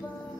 Bye.